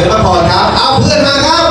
ริญพระพรครับเอาเพื่อนมาครับ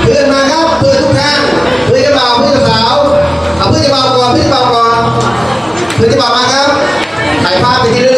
เพื่อนมาครับ เพื่อนทุกท่านเพื่อนจะบ่าวเพื่อนจะสาวเอาเพื่อนจะบ่าวก่อน เพื่อนจะบ่าวก่อนเพื่อนจะบ่าวมาครับถ่ายภาพไปที่เรื่อย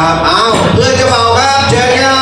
ครับอ้าวเพื่อนกระเป๋าครับเชิญครับ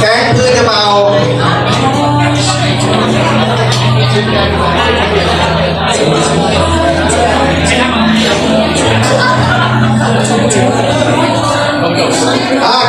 แก๊งเพื่อนกระเป๋าอ่า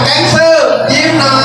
แก๊งเซอร์ยิ้มหน่อย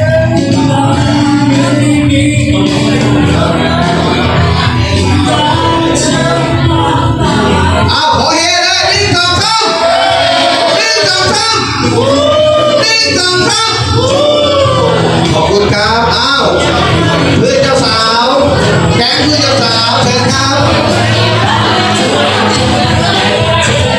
ด้วยกับสาวเชิญครับ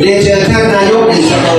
เรียนเชิญท่านนายกอิสระ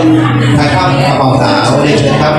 นะครับขอบคุณสาวเรียนเชิญครับ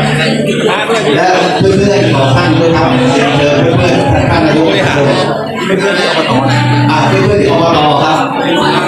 และเพื่อนๆของท่านด้วยครับ เรียนเชิญเพื่อนๆท่านนายกเพื่อนๆที่อบตอ่าเพื่อนๆที่อบตครับ